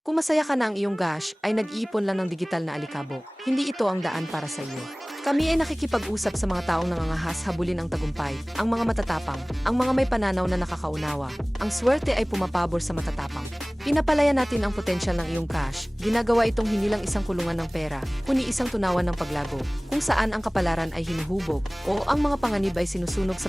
Kung masaya ka na ang iyong gosh, ay nag-iipon lang ng digital na alikabok. Hindi ito ang daan para sa iyo. Kami ay nakikipag-usap sa mga taong nangangahas habulin ang tagumpay, ang mga matatapang, ang mga may pananaw na nakakaunawa. Ang swerte ay pumapabor sa matatapang. Pinapalaya natin ang potensyal ng iyong cash. Ginagawa itong hindi lang isang kulungan ng pera, kundi isang tunawan ng paglago, kung saan ang kapalaran ay hinuhubog, o ang mga panganib ay sinusunog sa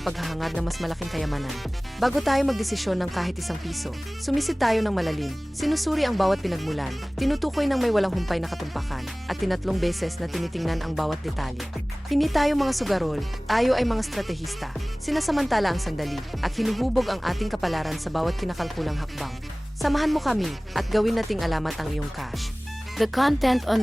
paghahangad ng mas malaking kayamanan. Bago tayo magdesisyon ng kahit isang piso, sumisid tayo ng malalim, sinusuri ang bawat pinagmulan, tinutukoy ng may walang humpay na katumpakan, at tinatlong beses na tinitingnan ang bawat detalye. Hindi tayo mga sugarol, tayo ay mga stratehista. Sinasamantala ang sandali, at hinuhubog ang ating kapalaran sa bawat kinakalkulang hakbang. Samahan mo kami, at gawin nating alamat ang iyong cash. The content on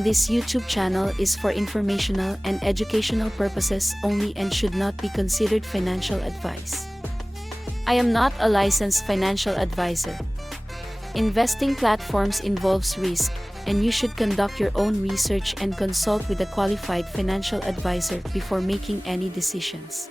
this YouTube channel is for informational and educational purposes only and should not be considered financial advice. I am not a licensed financial advisor. Investing platforms involves risk, and you should conduct your own research and consult with a qualified financial advisor before making any decisions.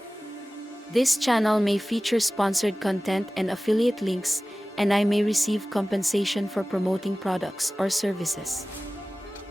This channel may feature sponsored content and affiliate links, and I may receive compensation for promoting products or services.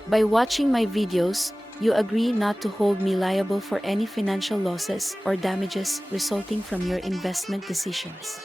By watching my videos, you agree not to hold me liable for any financial losses or damages resulting from your investment decisions.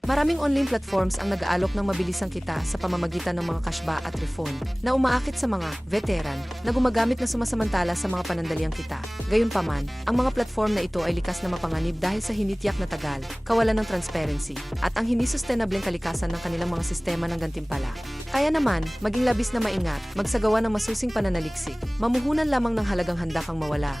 Maraming online platforms ang nag-aalok ng mabilisang kita sa pamamagitan ng mga kashba at refund na umaakit sa mga veteran na gumagamit na sumasamantala sa mga panandaliang kita. Gayunpaman, ang mga platform na ito ay likas na mapanganib dahil sa hinitiyak na tagal, kawalan ng transparency, at ang hindi sustainableng kalikasan ng kanilang mga sistema ng gantimpala. Kaya naman, maging labis na maingat, magsagawa ng masusing pananaliksik, mamuhunan lamang ng halagang handa kang mawala,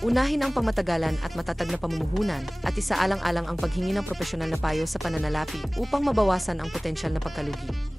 unahin ang pangmatagalan at matatag na pamumuhunan, at isaalang-alang ang paghingi ng profesional na payo sa pananalapi upang mabawasan ang potensyal na pagkalugi.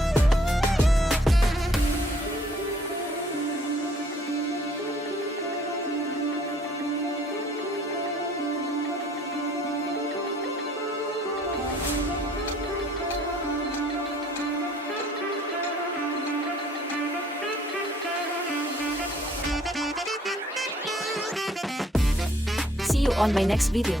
You on my next video.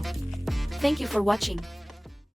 Thank you for watching.